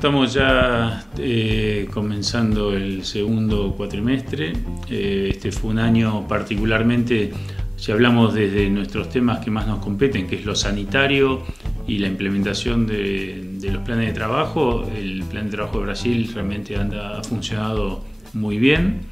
Estamos ya eh, comenzando el segundo cuatrimestre. Eh, este fue un año particularmente, si hablamos desde nuestros temas que más nos competen, que es lo sanitario y la implementación de, los planes de trabajo, el plan de trabajo de Brasil realmente anda, ha funcionado muy bien.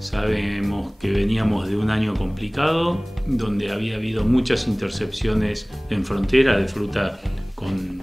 Sabemos que veníamos de un año complicado, donde había habido muchas intercepciones en frontera de fruta con,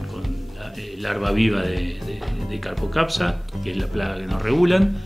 eh, larva viva de, de, carpocapsa, que es la plaga que nos regulan.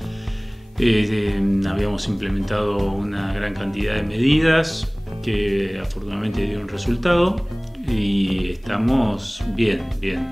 Eh, habíamos implementado una gran cantidad de medidas que afortunadamente dieron resultado y estamos bien, bien.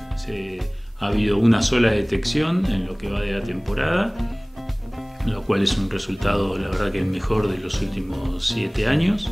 ha habido una sola detección en lo que va de la temporada, lo cual es un resultado, la verdad, que es mejor de los últimos siete años.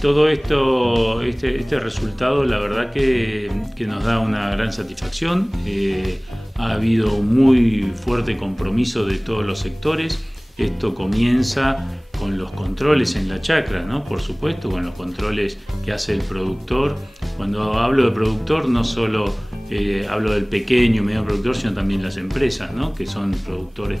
Todo esto, este, este, resultado, la verdad que, nos da una gran satisfacción. Eh, ha habido muy fuerte compromiso de todos los sectores. Esto comienza con los controles en la chacra, ¿no? por supuesto, con los controles que hace el productor. Cuando hablo de productor, no solo eh, hablo del pequeño medio productor, sino también las empresas, ¿no? que son productores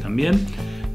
también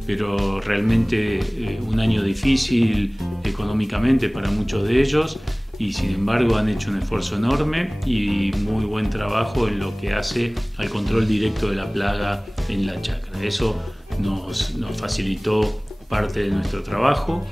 pero realmente eh, un año difícil económicamente para muchos de ellos y sin embargo han hecho un esfuerzo enorme y muy buen trabajo en lo que hace al control directo de la plaga en la chacra. Eso nos, facilitó parte de nuestro trabajo,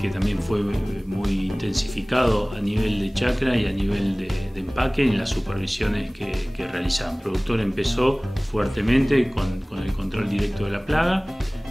que, también fue muy intensificado a nivel de chacra y a nivel de, empaque en las supervisiones que, que. El productor empezó fuertemente con, con el control directo de la plaga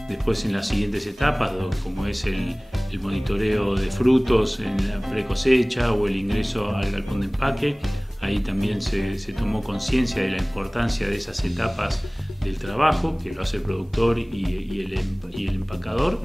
Después en las siguientes etapas, como es el, monitoreo de frutos en la pre-cosecha o el ingreso al galpón de empaque, ahí también se, tomó conciencia de la importancia de esas etapas del trabajo, que lo hace el productor y, el, em, empacador,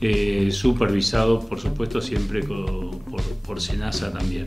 eh, supervisado por supuesto siempre por, por Senasa también.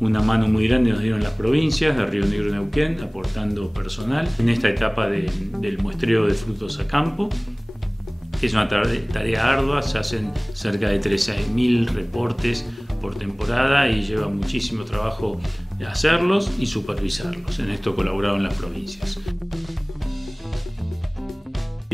Una mano muy grande nos dieron las provincias de Río Negro y Neuquén, aportando personal en esta etapa del muestreo de frutos a campo, es una tarea ardua, se hacen cerca de 13.000 reportes por temporada y lleva muchísimo trabajo hacerlos y supervisarlos. En esto colaboraron las provincias.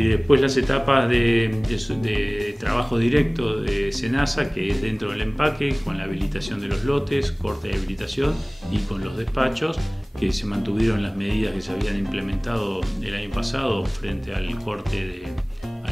Y después las etapas de, trabajo directo de SENASA, que es dentro del empaque, con la habilitación de los lotes, corte de habilitación y con los despachos, que se mantuvieron las medidas que se habían implementado el año pasado frente al corte de,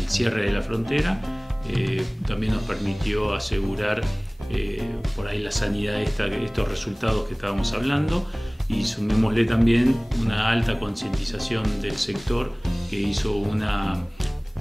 cierre de la frontera, eh, también nos permitió asegurar eh, por ahí la sanidad de estos resultados que estábamos hablando y sumémosle también una alta concientización del sector que hizo una,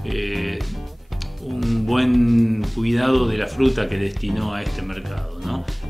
eh, un buen cuidado de la fruta que destinó a este mercado.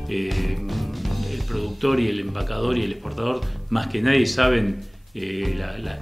el productor y el empacador y el exportador más que nadie saben eh,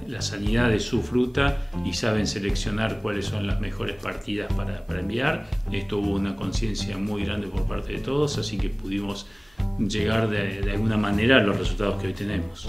la, sanidad de su fruta y saben seleccionar cuáles son las mejores partidas para, enviar. Esto hubo una conciencia muy grande por parte de todos, así que pudimos llegar de alguna manera a los resultados que hoy tenemos.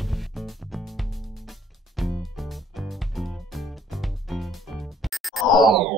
Oh.